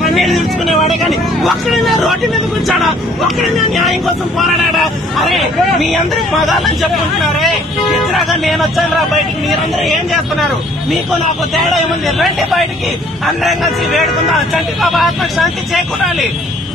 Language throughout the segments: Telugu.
కన్నీళ్ళు తెలుసుకునేవాడే కానీ ఒక్కడైనా రోడ్డు మీద కూర్చాడా? ఒక్కడైనా న్యాయం కోసం పోరాడా అరే మీ అందరూ మగాలని చెప్పుకుంటున్నారే. ఇద్దరాగా నేను వచ్చాను రా బయటికి. మీరందరూ ఏం చేస్తున్నారు? మీకు నాకు తేడా ఏముంది? రండి బయటికి. అందరం కలిసి వేడుకుందాం. చంటి బాబా ఆత్మకు శాంతి చేకూరాలి.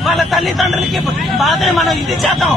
వాళ్ళ తల్లిదండ్రులకి బాధని మనం ఇది చేద్దాం.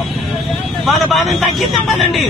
వాళ్ళ బాధని తగ్గిద్దాం పదండి.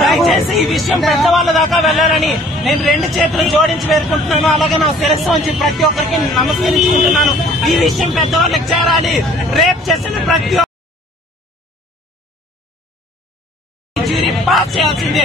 దయచేసి ఈ విషయం పెద్దవాళ్ళ దాకా వెళ్ళాలని నేను రెండు చేతులు జోడించి వేరుకుంటున్నాను అలాగే నా శిరస్సు వంచి ప్రతి ఒక్కరికి నమస్కరించుకుంటున్నాను. ఈ విషయం పెద్దవాళ్ళకి చేరాలి. రేపు చేసిన ప్రతి ఒక్క పాస్ చేయాల్సిందే.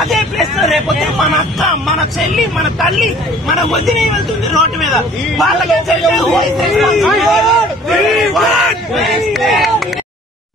అదే ప్లేస్లో రేపొద్దు మన అక్క మన చెల్లి మన తల్లి మన వదిలే వెళ్తుంది రోడ్డు మీద. వాళ్ళకి